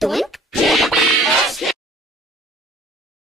Doink.